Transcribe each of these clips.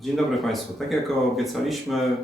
Dzień dobry Państwu. Tak jak obiecaliśmy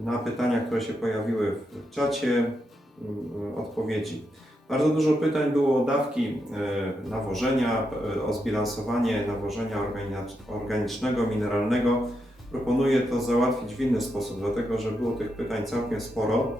na pytania, które się pojawiły w czacie, mm, odpowiedzi. Bardzo dużo pytań było o dawki e, nawożenia, e, o zbilansowanie nawożenia organi- organicznego, mineralnego. Proponuję to załatwić w inny sposób, dlatego że było tych pytań całkiem sporo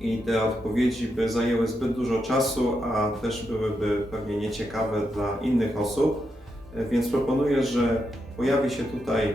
i te odpowiedzi by zajęły zbyt dużo czasu, a też byłyby pewnie nieciekawe dla innych osób. E, Więc proponuję, że pojawi się tutaj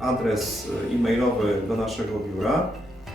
adres e, e-mailowy do naszego biura. E,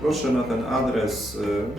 Proszę na ten adres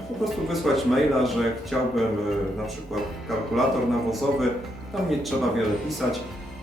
po prostu wysłać maila, że chciałbym na przykład kalkulator nawozowy. Tam nie trzeba wiele pisać.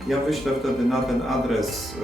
Ja wyślę wtedy na ten adres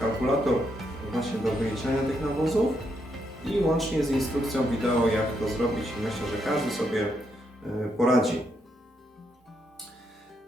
kalkulator właśnie do wyliczenia tych nawozów i łącznie z instrukcją wideo, jak to zrobić. Myślę, że każdy sobie poradzi.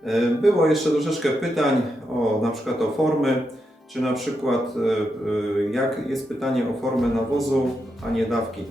E, Było jeszcze troszeczkę pytań o na przykład o formy, czy na przykład e, e, jak jest pytanie o formę nawozu, a nie dawki.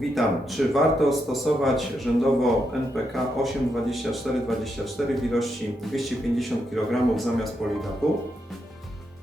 Witam. Czy warto stosować rzędowo NPK 82424 w ilości 250 kg zamiast polidatu?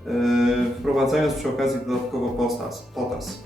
e, Wprowadzając przy okazji dodatkowo potas. potas.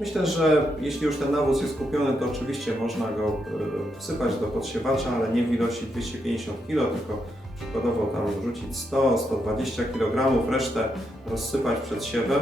Myślę, że jeśli już ten nawóz jest kupiony, to oczywiście można go e, wsypać do podsiewacza, ale nie w ilości 250 kg, tylko przykładowo tam wrzucić 100-120 kg, resztę rozsypać przed siewem.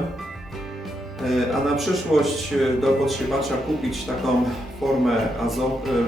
E, A na przyszłość e, do podsiewacza kupić taką formę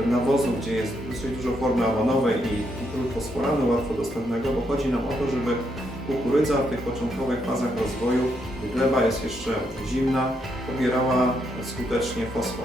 nawozu, gdzie jest dosyć dużo formy amonowej i, i fosforanu łatwo dostępnego, bo chodzi nam o to, żeby kukurydza w tych początkowych fazach rozwoju, gdy gleba jest jeszcze zimna, pobierała skutecznie fosfor.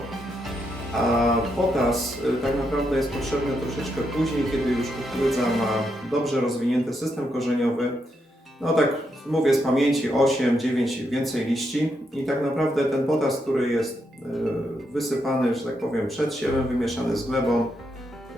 A potas y, tak naprawdę jest potrzebny troszeczkę później, kiedy już kukurydza ma dobrze rozwinięty system korzeniowy. No tak mówię z pamięci 8, 9 więcej liści i tak naprawdę ten potas, który jest y, wysypany, że tak powiem, przed siewem, wymieszany z glebą,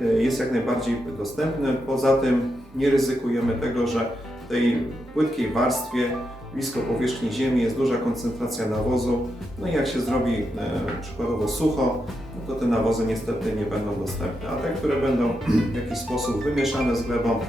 y, jest jak najbardziej dostępny. Poza tym nie ryzykujemy tego, że w tej płytkiej warstwie blisko powierzchni ziemi jest duża koncentracja nawozu. No i jak się zrobi e, przykładowo sucho, no to te nawozy niestety nie będą dostępne. A te, które będą w jakiś sposób wymieszane z glebą,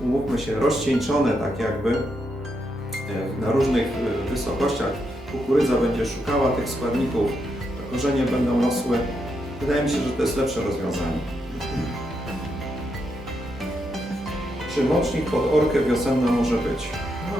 umówmy się, rozcieńczone tak jakby e, na różnych e, wysokościach, kukurydza będzie szukała tych składników, korzenie będą rosły. Wydaje mi się, że to jest lepsze rozwiązanie. Czy mocznik pod orkę wiosenną może być? No,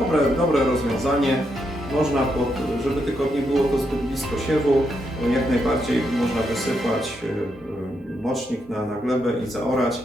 dobre, dobre rozwiązanie. Można, pod, żeby tylko nie było to zbyt blisko siewu, jak najbardziej można wysypać y, y, mocznik na, na glebę i zaorać.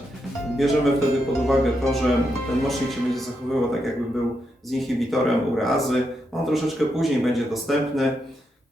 Bierzemy wtedy pod uwagę to, że ten mocznik się będzie zachowywał tak, jakby był z inhibitorem ureazy. On troszeczkę później będzie dostępny,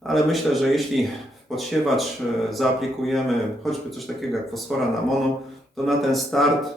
ale myślę, że jeśli w podsiewacz y, zaaplikujemy choćby coś takiego jak fosfora na amonu, to na ten start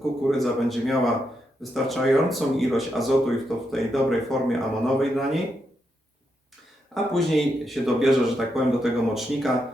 kukurydza będzie miała wystarczającą ilość azotu i to w tej dobrej formie amonowej dla niej, a później się dobierze, że tak powiem, do tego mocznika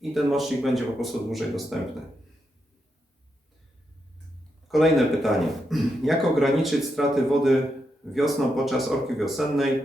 i ten mocznik będzie po prostu dłużej dostępny. Kolejne pytanie. Jak ograniczyć straty wody wiosną podczas orki wiosennej?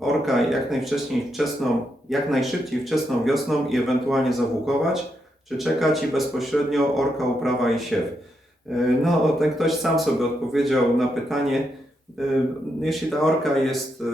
Orka jak najwcześniej wczesną, jak najszybciej wczesną wiosną i ewentualnie zawłókować, czy czekać i bezpośrednio orka uprawa i siew? Y, No, ten ktoś sam sobie odpowiedział na pytanie. Y, Jeśli ta orka jest y,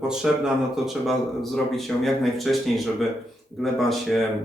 potrzebna, no to trzeba zrobić ją jak najwcześniej, żeby gleba się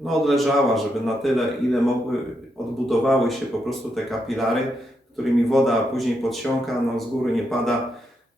no, odleżała, żeby na tyle, ile mogły, odbudowały się po prostu te kapilary, którymi woda później podsiąka, no z góry nie pada,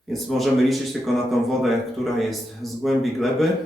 więc możemy liczyć tylko na tą wodę, która jest z głębi gleby.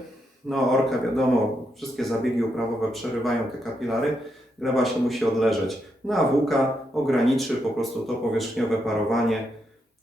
No orka wiadomo, wszystkie zabiegi uprawowe przerywają te kapilary, gleba się musi odleżeć. No a włóka ograniczy po prostu to powierzchniowe parowanie,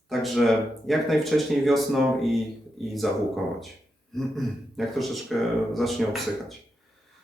Także jak najwcześniej wiosną i, i zawłókować. Jak troszeczkę zacznie obsychać.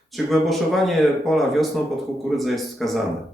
Czy głęboszowanie pola wiosną pod kukurydzę jest wskazane?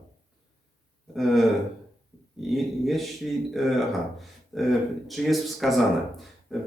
Je- Jeśli, e, aha, e, czy jest wskazane?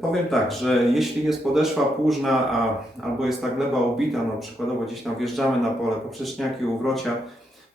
Powiem tak, że jeśli jest podeszwa płużna, a, albo jest ta gleba ubita, no przykładowo gdzieś tam wjeżdżamy na pole, poprzeczniaki, uwrocia,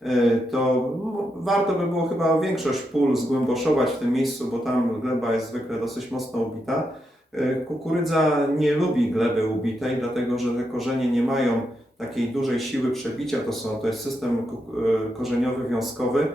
e, to warto by było chyba większość pól zgłęboszować w tym miejscu, bo tam gleba jest zwykle dosyć mocno ubita. E, Kukurydza nie lubi gleby ubitej, dlatego że te korzenie nie mają takiej dużej siły przebicia, to, są, to jest system e, korzeniowy wiązkowy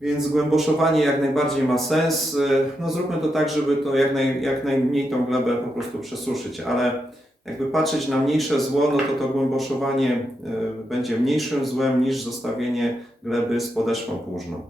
Więc głęboszowanie jak najbardziej ma sens. Y, No zróbmy to tak, żeby to jak, naj, jak najmniej tą glebę po prostu przesuszyć, ale jakby patrzeć na mniejsze zło, no to to głęboszowanie y, będzie mniejszym złem niż zostawienie gleby z podeszwą płużną.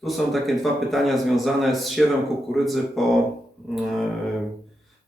Tu są takie dwa pytania związane z siewem kukurydzy po, y,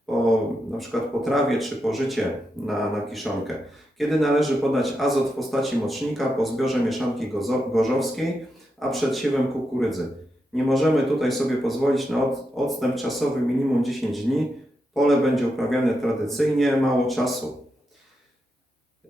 po na przykład po trawie czy po życie na, na kiszonkę. Kiedy należy podać azot w postaci mocznika po zbiorze mieszanki gorzowskiej, a przed siewem kukurydzy? Nie możemy tutaj sobie pozwolić na od, odstęp czasowy minimum 10 dni. Pole będzie uprawiane tradycyjnie, mało czasu.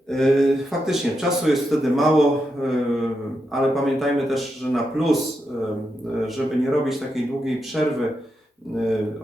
Yy, Faktycznie, czasu jest wtedy mało, yy, ale pamiętajmy też, że na plus, yy, żeby nie robić takiej długiej przerwy,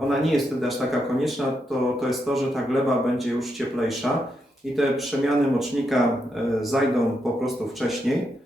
ona nie jest wtedy aż taka konieczna, to, to jest to, że ta gleba będzie już cieplejsza i te przemiany mocznika yy, zajdą po prostu wcześniej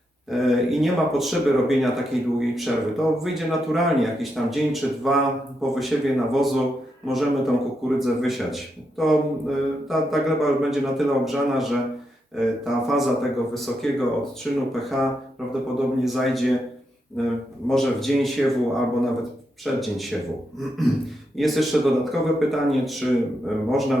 yy, i nie ma potrzeby robienia takiej długiej przerwy. To wyjdzie naturalnie, jakiś tam dzień czy dwa po wysiewie nawozu możemy tą kukurydzę wysiać. To y, ta, ta gleba już będzie na tyle ogrzana, że y, ta faza tego wysokiego odczynu pH prawdopodobnie zajdzie y, może w dzień siewu albo nawet przed dzień siewu. Jest jeszcze dodatkowe pytanie, czy y, można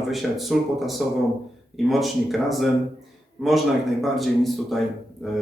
wysiać sól potasową i mocznik razem. Można jak najbardziej, nic tutaj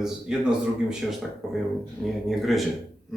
z- jedno z drugim się, że tak powiem, nie, nie gryzie.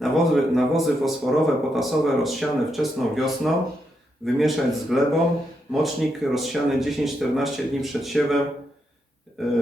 Nawozy, nawozy fosforowe, potasowe rozsiane wczesną wiosną, wymieszać z glebą. Mocznik rozsiany 10-14 dni przed siewem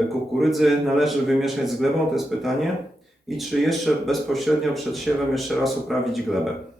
y, kukurydzy należy wymieszać z glebą, to jest pytanie. I czy jeszcze bezpośrednio przed siewem jeszcze raz uprawić glebę?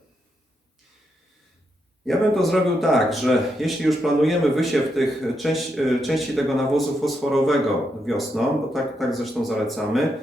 Ja bym to zrobił tak, że jeśli już planujemy wysiew tych części, części tego nawozu fosforowego wiosną, bo tak, tak zresztą zalecamy,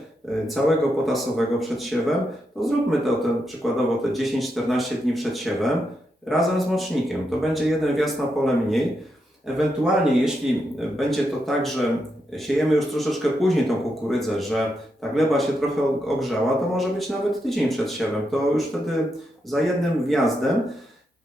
y, całego potasowego przed siewem, to zróbmy to, to przykładowo te 10-14 dni przed siewem razem z mocznikiem. To będzie jeden wjazd na pole mniej. Ewentualnie, jeśli będzie to tak, że siejemy już troszeczkę później tą kukurydzę, że ta gleba się trochę ogrzała, to może być nawet tydzień przed siewem. To już wtedy za jednym wjazdem.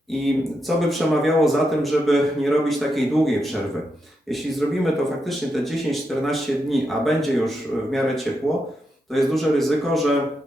I co by przemawiało za tym, żeby nie robić takiej długiej przerwy? Jeśli zrobimy to faktycznie te 10-14 dni, a będzie już w miarę ciepło, to jest duże ryzyko, że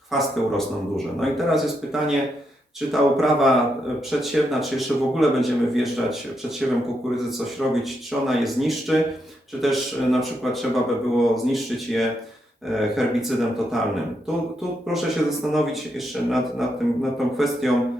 chwasty urosną duże. No i teraz jest pytanie, czy ta uprawa e, przedsiewna, czy jeszcze w ogóle będziemy wjeżdżać przed siewem kukurydzy, coś robić, czy ona je zniszczy, czy też e, na przykład trzeba by było zniszczyć je e, herbicydem totalnym. Tu, tu proszę się zastanowić jeszcze nad, nad, tym, nad tą kwestią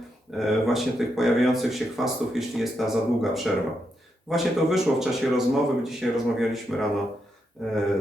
właśnie tych pojawiających się chwastów, jeśli jest ta za długa przerwa. Właśnie to wyszło w czasie rozmowy, dzisiaj rozmawialiśmy rano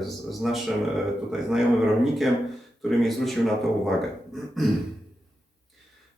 z, z naszym tutaj znajomym rolnikiem, który mi zwrócił na to uwagę.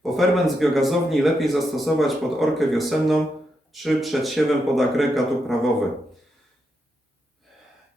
Poferment z biogazowni lepiej zastosować pod orkę wiosenną czy przed siewem pod agregat uprawowy.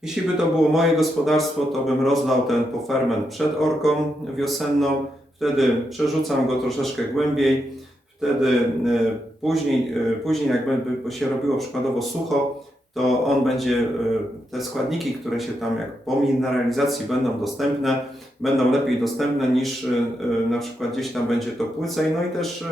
Jeśli by to było moje gospodarstwo, to bym rozlał ten poferment przed orką wiosenną, wtedy przerzucam go troszeczkę głębiej, wtedy e, później, e, później jak by się robiło przykładowo sucho, to on będzie, e, te składniki, które się tam jak po mineralizacji będą dostępne, będą lepiej dostępne niż y, y, na przykład gdzieś tam będzie to płycej, no i też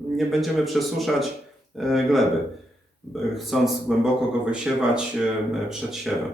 nie będziemy przesuszać gleby, chcąc głęboko go wysiewać przed siewem.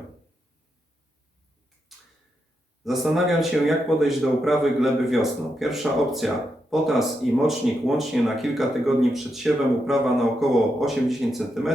Zastanawiam się, jak podejść do uprawy gleby wiosną. Pierwsza opcja potas i mocznik łącznie na kilka tygodni przed siewem, uprawa na około 80 cm.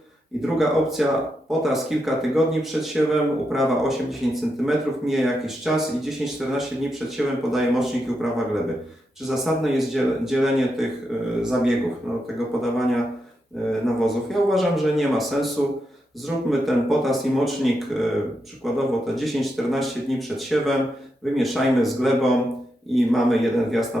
I druga opcja, potas kilka tygodni przed siewem, uprawa 80 cm, mija jakiś czas i 10-14 dni przed siewem podaje mocznik i uprawa gleby. Czy zasadne jest dziel- dzielenie tych e, zabiegów, no, tego podawania e, nawozów? Ja uważam, że nie ma sensu. Zróbmy ten potas i mocznik e, przykładowo te 10-14 dni przed siewem, wymieszajmy z glebą i mamy jeden wjazd na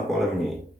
pole mniej.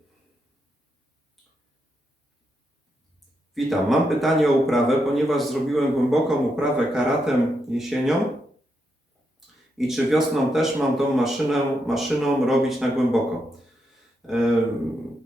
Witam. Mam pytanie o uprawę, ponieważ zrobiłem głęboką uprawę karatem jesienią i czy wiosną też mam tą maszynę, maszyną robić na głęboko.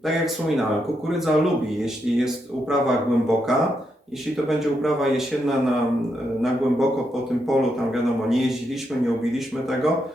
Tak jak wspominałem, kukurydza lubi, jeśli jest uprawa głęboka. Jeśli to będzie uprawa jesienna na, na głęboko po tym polu, tam wiadomo, nie jeździliśmy, nie ubiliśmy tego,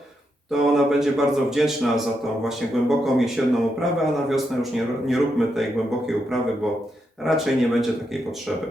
to ona będzie bardzo wdzięczna za tą właśnie głęboką jesienną uprawę, a na wiosnę już nie, nie róbmy tej głębokiej uprawy, bo raczej nie będzie takiej potrzeby.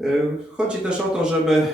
Y, Chodzi też o to, żeby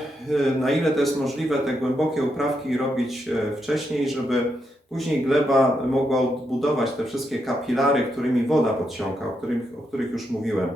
y, na ile to jest możliwe, te głębokie uprawki robić y, wcześniej, żeby później gleba mogła odbudować te wszystkie kapilary, którymi woda podciąga, o których, o których już mówiłem.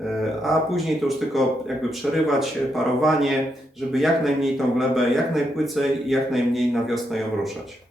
Y, A później to już tylko jakby przerywać y, parowanie, żeby jak najmniej tą glebę, jak najpłycej i jak najmniej na wiosnę ją ruszać.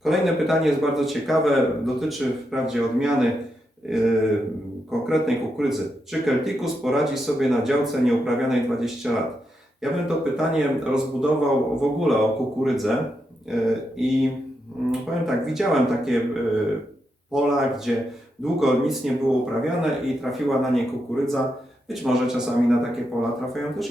Kolejne pytanie jest bardzo ciekawe, dotyczy wprawdzie odmiany yy, konkretnej kukurydzy. Czy Celticus poradzi sobie na działce nieuprawianej 20 lat? Ja bym to pytanie rozbudował w ogóle o kukurydzę yy, i mm, powiem tak, widziałem takie yy, pola, gdzie długo nic nie było uprawiane i trafiła na nie kukurydza. Być może czasami na takie pola trafiają też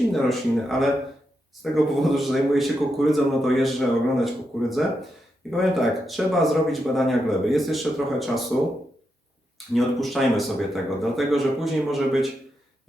inne rośliny, ale z tego powodu, że zajmuję się kukurydzą, no to jeżdżę oglądać kukurydzę. I powiem tak, trzeba zrobić badania gleby. Jest jeszcze trochę czasu. Nie odpuszczajmy sobie tego, dlatego że później może być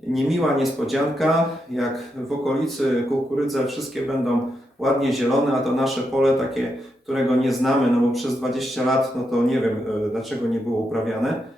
niemiła niespodzianka, jak w okolicy kukurydze wszystkie będą ładnie zielone, a to nasze pole takie, którego nie znamy, no bo przez 20 lat, no to nie wiem e, dlaczego nie było uprawiane.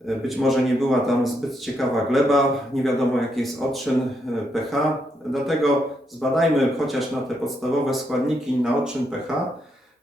E, Być może nie była tam zbyt ciekawa gleba, nie wiadomo jaki jest odczyn e, pH, dlatego zbadajmy chociaż na te podstawowe składniki na odczyn pH,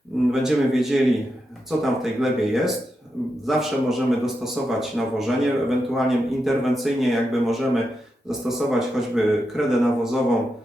będziemy wiedzieli, co tam w tej glebie jest. Zawsze możemy dostosować nawożenie, ewentualnie interwencyjnie, jakby możemy zastosować choćby kredę nawozową,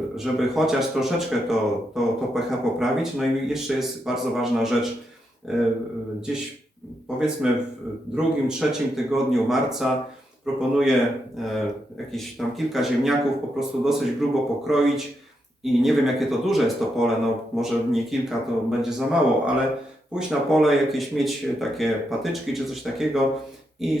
żeby chociaż troszeczkę to, to, to pH poprawić. No i jeszcze jest bardzo ważna rzecz. e, Gdzieś powiedzmy w drugim, trzecim tygodniu marca proponuję e, jakieś tam kilka ziemniaków po prostu dosyć grubo pokroić i nie wiem jakie to duże jest to pole, no może nie kilka to będzie za mało, ale pójść na pole, jakieś mieć takie patyczki czy coś takiego i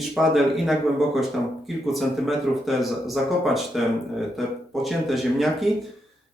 szpadel i na głębokość tam kilku centymetrów te, zakopać te, te pocięte ziemniaki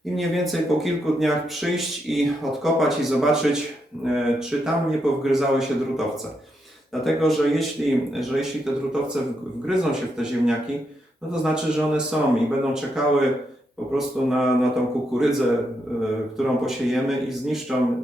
i mniej więcej po kilku dniach przyjść i odkopać i zobaczyć, e, czy tam nie powgryzały się drutowce. Dlatego, że jeśli, że jeśli te drutowce wg- wgryzą się w te ziemniaki, no to znaczy, że one są i będą czekały po prostu na, na tą kukurydzę, y, którą posiejemy i zniszczą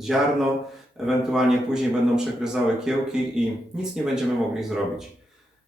ziarno, ewentualnie później będą przegryzały kiełki i nic nie będziemy mogli zrobić.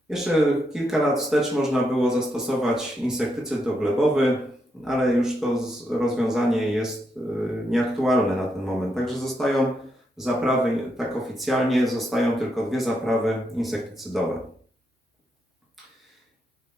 Jeszcze kilka lat wstecz można było zastosować insektycyd doglebowy, ale już to rozwiązanie jest y, nieaktualne na ten moment. Także zostają zaprawy, tak oficjalnie zostają tylko dwie zaprawy insektycydowe.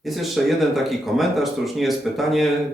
Jest jeszcze jeden taki komentarz, to już nie jest pytanie.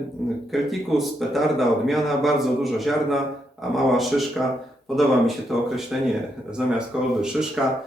Celticus, petarda, odmiana, bardzo dużo ziarna, a mała szyszka. Podoba mi się to określenie zamiast kolby szyszka,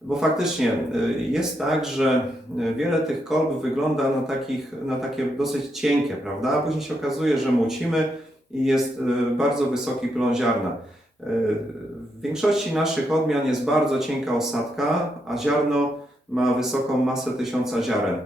bo faktycznie y, jest tak, że y, wiele tych kolb wygląda na, takich, na takie dosyć cienkie, prawda? A później się okazuje, że mucimy i jest y, bardzo wysoki plon ziarna. W większości naszych odmian jest bardzo cienka osadka, a ziarno ma wysoką masę tysiąca ziaren.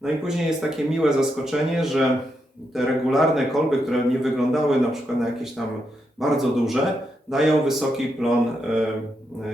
No i później jest takie miłe zaskoczenie, że te regularne kolby, które nie wyglądały na przykład na jakieś tam bardzo duże, dają wysoki plon e,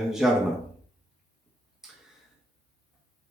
e, ziarna.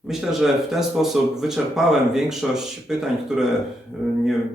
Myślę, że w ten sposób wyczerpałem większość pytań, które e, nie,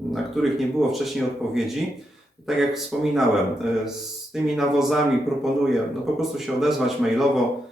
na których nie było wcześniej odpowiedzi. Tak jak wspominałem, z tymi nawozami proponuję no po prostu się odezwać mailowo.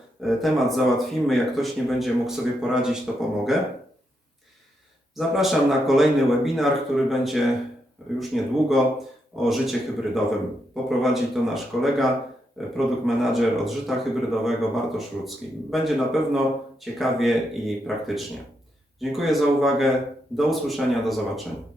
Temat załatwimy. Jak ktoś nie będzie mógł sobie poradzić, to pomogę. Zapraszam na kolejny webinar, który będzie już niedługo o życie hybrydowym. Poprowadzi to nasz kolega, e, produkt manager od żyta hybrydowego Bartosz Rudzki. Będzie na pewno ciekawie i praktycznie. Dziękuję za uwagę. Do usłyszenia, do zobaczenia.